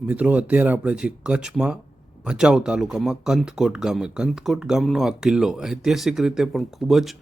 મિત્રો, અત્યારે આપણે છીએ કચ્છમાં ભચાઉ તાલુકામાં કંથકોટ ગામે કંથકોટ ગામનો આ કિલ્લો ઐતિહાસિક રીતે પણ ખૂબ જ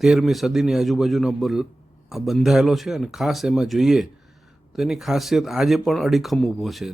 તેરમી સદીની આજુબાજુનો આ બંધાયેલો છે અને ખાસ એમાં જોઈએ તો એની ખાસિયત આજે પણ અડીખમ ઊભો છે.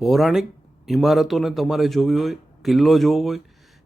પૌરાણિક ઇમારતોને તમારે જોવી હોય, કિલ્લો જોવો હોય,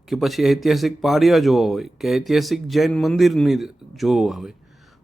કે પછી ઐતિહાસિક પાળિયા જોવા હોય, કે ઐતિહાસિક જૈન મંદિરની જોવા હોય,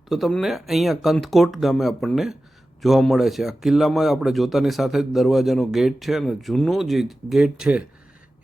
તો તમને અહીંયા કંથકોટ ગામે આપણને જોવા મળે છે. આ કિલ્લામાં આપણે જોતાની સાથે જ દરવાજાનો ગેટ છે અને જૂનો જે ગેટ છે,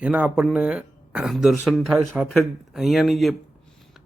એના આપણને દર્શન થાય સાથે જ અહીંયાની જે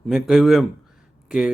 મેં કહ્યું એમ કે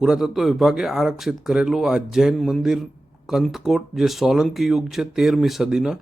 પુરાતત્વ વિભાગે આરક્ષિત કરેલું આ જૈન મંદિર કંથકોટ જે સોલંકી યુગ છે, તેરમી સદીના,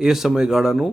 એ સમયગાળાનું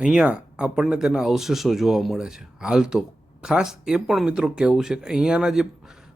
અહીંયા આપણને તેના અવશેષો જોવા મળે છે. હાલ તો ખાસ એ પણ મિત્રો કહેવું છે કે અહીંયાના જે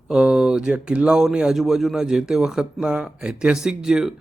જે કિલ્લાઓની આજુબાજુના જે તે વખતના ઐતિહાસિક જે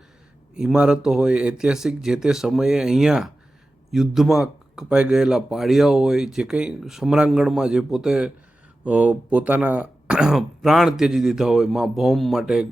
ઇમારતો હોય, ઐતિહાસિક જે તે સમયે અહીંયા યુદ્ધમાં કપાઈ ગયેલા પાળિયાઓ હોય, જે કંઈ સમરાંગણમાં જે પોતે પોતાના પ્રાણ ત્યજી દીધા હોય, મા ભૌમ માટે,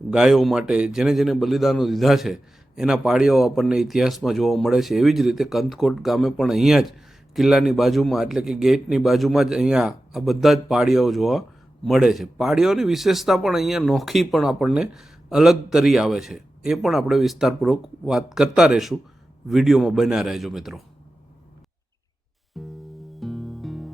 ગાયો માટે, જેને જેને બલિદાનો દીધા છે, એના પાળિયાઓ આપણને ઇતિહાસમાં જોવા મળે છે. એવી જ રીતે કંથકોટ ગામે પણ અહીંયા જ કિલ્લાની બાજુમાં, એટલે કે ગેટની બાજુમાં જ અહીંયા આ બધા જ પાળિયાઓ જોવા મળે છે. પાડીઓની વિશેષતા પણ અહીંયા નોખી પણ આપણને અલગ તરી આવે છે. એ પણ આપણે વિસ્તારપૂર્વક વાત કરતા રહીશું. વિડીયોમાં બન્યા રહેજો મિત્રો.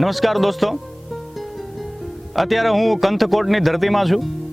નમસ્કાર દોસ્તો. અત્યારે હું કંથકોટની ધરતીમાં છું.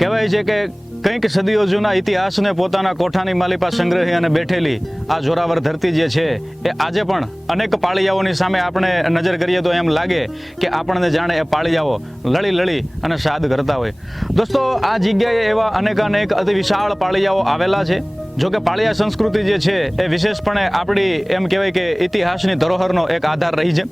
કહેવાય છે કે કંઈક સદીઓ જૂના ઇતિહાસને પોતાના કોઠાની માલિપા સંગ્રહી અને બેઠેલી આ જોરાવર ધરતી જે છે, એ આજે પણ અનેક પાળિયાઓની સામે આપણે નજર કરીએ તો એમ લાગે કે આપણને જાણે એ પાળિયાઓ લળી લળી અને સાદ કરતા હોય. દોસ્તો, આ જગ્યાએ એવા અનેક અનેક અતિ વિશાળ પાળિયાઓ આવેલા છે. જો કે પાળિયા સંસ્કૃતિ જે છે, એ વિશેષપણે આપણી એમ કહેવાય કે ઇતિહાસની ધરોહરનો એક આધાર રહી છે.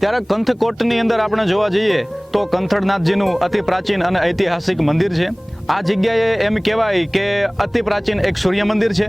ત્યારે કંથકોટની અંદર આપણે જોવા જઈએ તો કંથળનાથજીનું અતિ પ્રાચીન અને ઐતિહાસિક મંદિર છે. આ જગ્યાએ એમ કહેવાય કે અતિ પ્રાચીન એક સૂર્ય મંદિર છે.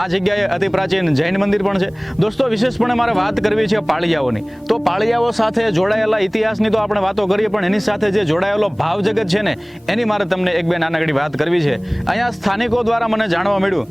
આ જગ્યાએ અતિ પ્રાચીન જૈન મંદિર પણ છે. દોસ્તો, વિશેષપણે મારે વાત કરવી છે પાળિયાઓની. તો પાળિયાઓ સાથે જોડાયેલા ઇતિહાસની તો આપણે વાતો કરીએ, પણ એની સાથે જે જોડાયેલો ભાવ જગત છે ને, એની મારે તમને એક બે નાનકડી વાત કરવી છે. અહીંયા સ્થાનિકો દ્વારા મને જાણવા મળ્યું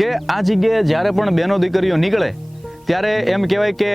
કે આ જગ્યાએ જ્યારે પણ બેનો દીકરીઓ નીકળે, ત્યારે એમ કહેવાય કે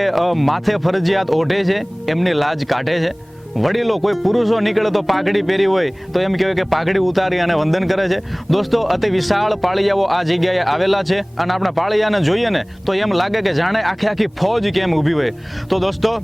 માથે ફરજિયાત ઓઢે છે, એમની લાજ કાઢે છે. વડીલો કોઈ પુરુષો નીકળે તો પાઘડી પહેરી હોય તો એમ કહેવાય કે પાઘડી ઉતારી અને વંદન કરે છે. દોસ્તો, અતિ વિશાળ પાળિયાઓ આ જગ્યાએ આવેલા છે અને આપણા પાળિયાને જોઈએ ને તો એમ લાગે કે જાણે આખી આખી ફોજ કેમ ઊભી હોય. તો દોસ્તો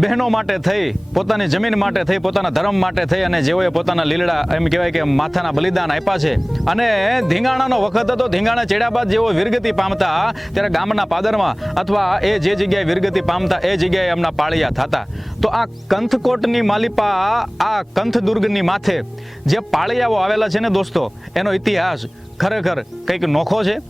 બહેનો માટે થઈ, પોતાની જમીન માટે થઈ, પોતાના ધર્મ માટે થઈ અને જેઓએ પોતાના લીલડા, એમ કહેવાય કે માથાના બલિદાન આપ્યા છે. અને ધીંગાણાનો વખત હતો, ધીંગાણા ચડ્યા બાદ જેઓ વીરગતિ પામતા, ત્યારે ગામના પાદરમાં અથવા એ જે જગ્યાએ વીરગતિ પામતા, એ જગ્યાએ એમના પાળિયા થતા. તો આ કંથકોટની માલિપા, આ કંથ દુર્ગની માથે જે પાળિયાઓ આવેલા છે ને દોસ્તો, એનો ઇતિહાસ ખરેખર કંઈક નોખો છે?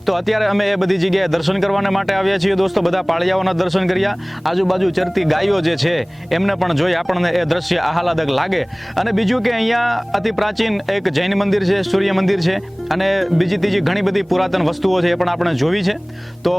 તો અત્યારે અમે એ બધી જગ્યાએ દર્શન કરવાને માટે આવ્યા છીએ દોસ્તો, બધા પાળિયાઓના દર્શન કર્યા. આજુબાજુ ચરતી ગાયો જે છે, એમને પણ જોઈ આપણને એ દ્રશ્ય આહલાદક લાગે. અને બીજું કે અહીંયા અતિ પ્રાચીન એક જૈન મંદિર છે, સૂર્ય મંદિર છે, અને બીજી ત્રીજી ઘણી બધી પુરાતન વસ્તુઓ છે એ પણ આપણે જોવી છે. તો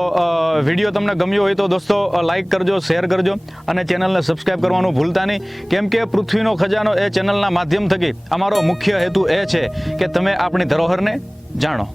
વીડિયો તમને ગમ્યો હોય તો દોસ્તો લાઈક કરજો શેર કરજો, અને ચેનલને સબસ્ક્રાઈબ કરવાનું ભૂલતા નહીં. કેમ કે પૃથ્વીનો ખજાનો એ ચેનલના માધ્યમ થકી અમારો મુખ્ય હેતુ એ છે કે તમે આપણી ધરોહરને જાણો.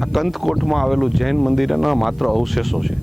આ કંતકોટમાં આવેલું જૈન મંદિરના માત્ર અવશેષો છે.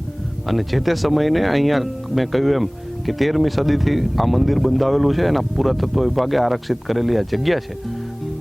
અને જે તે સમયને અહીંયા મેં કહ્યું એમ કે તેરમી સદીથી આ મંદિર બંધાવેલું છે એના પુરાતત્વ વિભાગે આરક્ષિત કરેલી આ જગ્યા છે.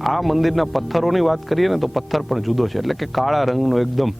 આ મંદિરના પથ્થરોની વાત કરીએ ને તો પથ્થર પણ જુદો છે. એટલે કે કાળા રંગનો એકદમ.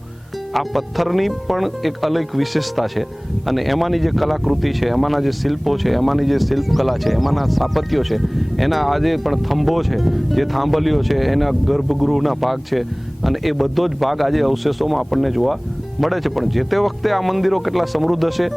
આ પથ્થરની પણ એક અલગ વિશેષતા છે અને એમાંની જે કલાકૃતિ છે, એમાંના જે શિલ્પો છે, એમાંની જે શિલ્પકલા છે, એમાંના સ્થાપત્યો છે, એના આજે પણ થંભો છે, જે થાંભલીઓ છે, એના ગર્ભગૃહના ભાગ છે અને એ બધો જ ભાગ આજે અવશેષોમાં આપણને જોવા મળે છે. પણ જે તે વખતે આ મંદિરો કેટલા સમૃદ્ધ હશે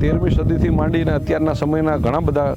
તેરમી સદીથી માંડીને અત્યારના સમયના ઘણા બધા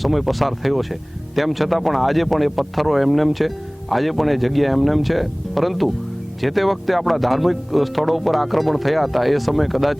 સમય પસાર થયો છે. તેમ છતાં પણ આજે પણ એ પથ્થરો એમનેમ છે, આજે પણ એ જગ્યા એમનેમ છે. પરંતુ જે તે વખતે આપણા ધાર્મિક સ્થળો ઉપર આક્રમણ થયા હતા, એ સમયે કદાચ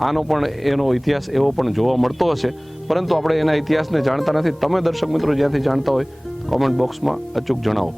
આનો પણ એનો ઇતિહાસ એવો પણ જોવા મળતો હશે. પરંતુ આપણે એના ઇતિહાસને જાણતા નથી. તમે દર્શક મિત્રો જ્યાંથી જાણતા હોય કોમેન્ટ બોક્સમાં અચૂક જણાવો.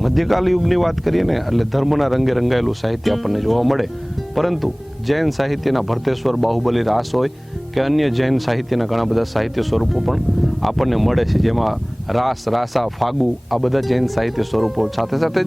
મધ્યકાલ યુગની વાત કરીએ ને, એટલે ધર્મના રંગે રંગાયેલું સાહિત્ય આપણને જોવા મળે. પરંતુ જૈન સાહિત્યના ભરતેશ્વર બાહુબલી રાસ હોય કે અન્ય જૈન સાહિત્યના ઘણા બધા સાહિત્ય સ્વરૂપો પણ આપણને મળે છે, જેમાં રાસ, રાસા, ફાગુ આ બધા જૈન સાહિત્ય સ્વરૂપો સાથે સાથે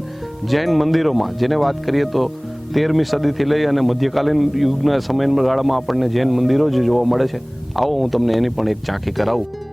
જૈન મંદિરોમાં, જેને વાત કરીએ તો તેરમી સદીથી લઈ અને મધ્યકાલીન યુગના સમયગાળામાં આપણને જૈન મંદિરો જે જોવા મળે છે. આવો હું તમને એની પણ એક ઝાંખી કરાવું.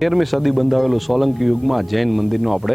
તેરમી સદી બંધાવેલું સોલંકી યુગમાં જૈન મંદિરનો આપણે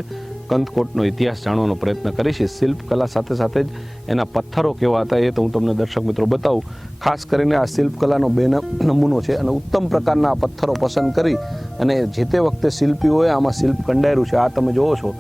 કંથકોટનો ઇતિહાસ જાણવાનો પ્રયત્ન કરીશું શિલ્પકલા સાથે સાથે જ એના પથ્થરો કેવા હતા એ તો હું તમને દર્શક મિત્રો બતાવું. ખાસ કરીને આ શિલ્પકલાનો બે નમૂનો છે અને ઉત્તમ પ્રકારના આ પથ્થરો પસંદ કરી અને જે તે વખતે શિલ્પીઓએ આમાં શિલ્પ કંડાર્યું છે, આ તમે જોવો છો.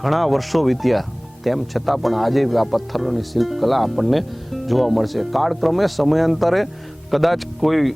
ઘણા વર્ષો વીત્યા, તેમ છતાં પણ આજે આ પથ્થરોની શિલ્પકલા આપણને જોવા મળશે. કાળક્રમે સમયાંતરે કદાચ કોઈ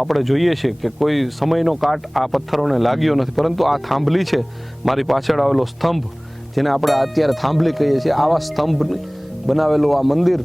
આપણે જોઈએ છીએ કે કોઈ સમયનો કાટ આ પથ્થરોને લાગ્યો નથી. પરંતુ આ થાંભલી છે, મારી પાછળ આવેલો સ્તંભ, જેને આપણે અત્યારે થાંભલી કહીએ છીએ. આવા સ્તંભ બનાવેલું આ મંદિર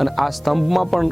અને આ સ્તંભમાં પણ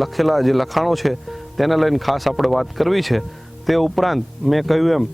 લખેલા જે લખાણો છે, તેને લઈને ખાસ આપણે વાત કરવી છે. તે ઉપરાંત મેં કહ્યું એમ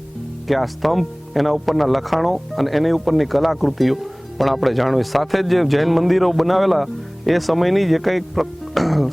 કે આ સ્તંભ એના ઉપરના લખાણો અને એની ઉપરની કલાકૃતિઓ પણ આપણે જાણવી. સાથે જ જે જૈન મંદિરો બનાવેલા, એ સમયની જે કંઈક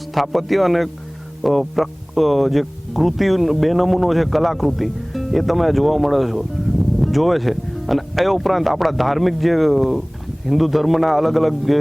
સ્થાપત્ય અને જે કૃતિ બે નમૂનો છે, કલાકૃતિ, એ તમે જોવા મળે છો, જોવે છે. અને એ ઉપરાંત આપણા ધાર્મિક જે હિન્દુ ધર્મના અલગ અલગ જે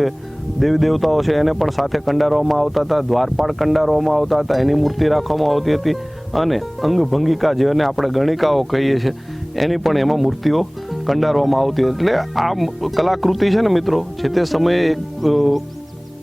દેવી દેવતાઓ છે, એને પણ સાથે કંડારવામાં આવતા હતા, દ્વારપાળ કંડારવામાં આવતા હતા, એની મૂર્તિ રાખવામાં આવતી હતી અને અંગભંગિકા જેને આપણે ગણિકાઓ કહીએ છીએ, એની પણ એમાં મૂર્તિઓ કંડારવામાં આવતી એટલે આ કલાકૃતિ છે ને મિત્રો, જે તે સમયે એક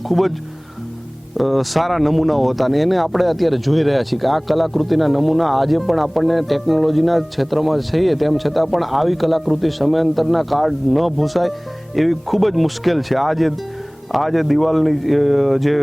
ખૂબ જ સારા નમૂનાઓ હતા અને એને આપણે અત્યારે જોઈ રહ્યા છીએ કે આ કલાકૃતિના નમૂના આજે પણ આપણને ટેકનોલોજીના ક્ષેત્રમાં છીએ, તેમ છતાં પણ આવી કલાકૃતિ સમયાંતરના કાર્ડ ન ભૂસાય એવી ખૂબ જ મુશ્કેલ છે. આ જે આ જે દિવાલની જે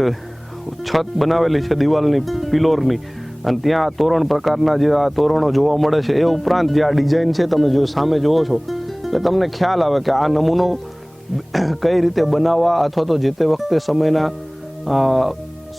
છત બનાવેલી છે દિવાલની પિલોરની, અને ત્યાં તોરણ પ્રકારના જે આ તોરણો જોવા મળે છે, એ ઉપરાંત જે આ ડિઝાઇન છે, તમે જો સામે જુઓ છો, એટલે તમને ખ્યાલ આવે કે આ નમૂનો કઈ રીતે બનાવવા અથવા તો જે તે વખતે સમયના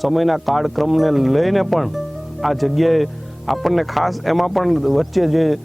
સમયના કાળક્રમને લઈને પણ આ જગ્યાએ આપણને ખાસ એમાં પણ વચ્ચે જે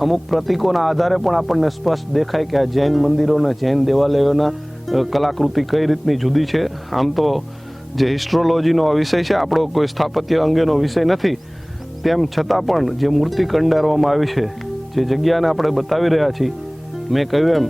અમુક પ્રતીકોના આધારે પણ આપણને સ્પષ્ટ દેખાય કે આ જૈન મંદિરોના, જૈન દેવાલયોના કલાકૃતિ કઈ રીતની જુદી છે. આમ તો જે હિસ્ટ્રોલોજીનો વિષય છે, આપણો કોઈ સ્થાપત્ય અંગેનો વિષય નથી. તેમ છતાં પણ જે મૂર્તિ કંડારવામાં આવી છે, જે જગ્યાને આપણે બતાવી રહ્યા છીએ, મેં કહ્યું એમ,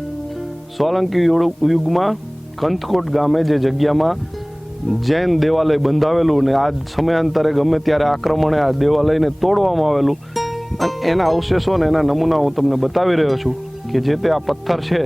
સોલંકી યુગ- યુગમાં કંથકોટ ગામે જે જગ્યામાં જૈન દેવાલય બંધાવેલું ને આ સમયાંતરે ગમે ત્યારે આક્રમણે આ દેવાલયને તોડવામાં આવેલું. અને એના અવશેષો ને એના નમૂના હું તમને બતાવી રહ્યો છું કે જે તે આ પથ્થર છે,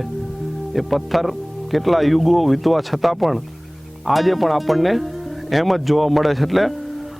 એ પથ્થર કેટલા યુગો વીતવા છતાં પણ આજે પણ આપણને એમ જ જોવા મળે છે. એટલે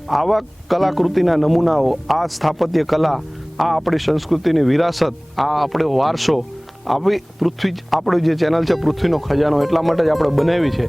આવા કલાકૃતિના નમૂનાઓ, આ સ્થાપત્ય કલા, આ આપણી સંસ્કૃતિની વિરાસત, આ આપણો વારસો આવી પૃથ્વી આપણું જે ચેનલ છે, પૃથ્વીનો ખજાનો એટલા માટે જ આપણે બનાવી છે.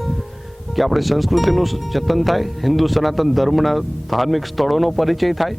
કે આપણી સંસ્કૃતિનું જતન થાય, હિન્દુ સનાતન ધર્મના ધાર્મિક સ્થળોનો પરિચય થાય,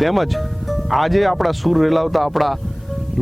તેમજ આજે આપણા સૂર રેલાવતા આપણા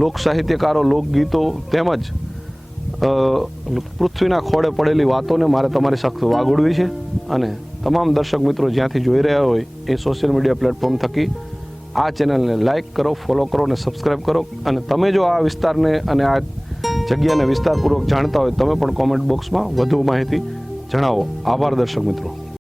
લોક સાહિત્યકારો, લોકગીતો તેમજ પૃથ્વીના ખોળે પડેલી વાતોને મારે તમારી સખ્ત વાગોડવી છે અને તમામ દર્શક મિત્રો જ્યાંથી જોઈ રહ્યા હોય એ સોશિયલ મીડિયા પ્લેટફોર્મ થકી આ ચેનલને લાઈક કરો, ફોલો કરો અને સબસ્ક્રાઈબ કરો. અને તમે જો આ વિસ્તારને અને આ જગ્યાને વિસ્તારપૂર્વક જાણતા હોય, તમે પણ કોમેન્ટ બોક્સમાં વધુ માહિતી જણાવો. આભાર દર્શક મિત્રો.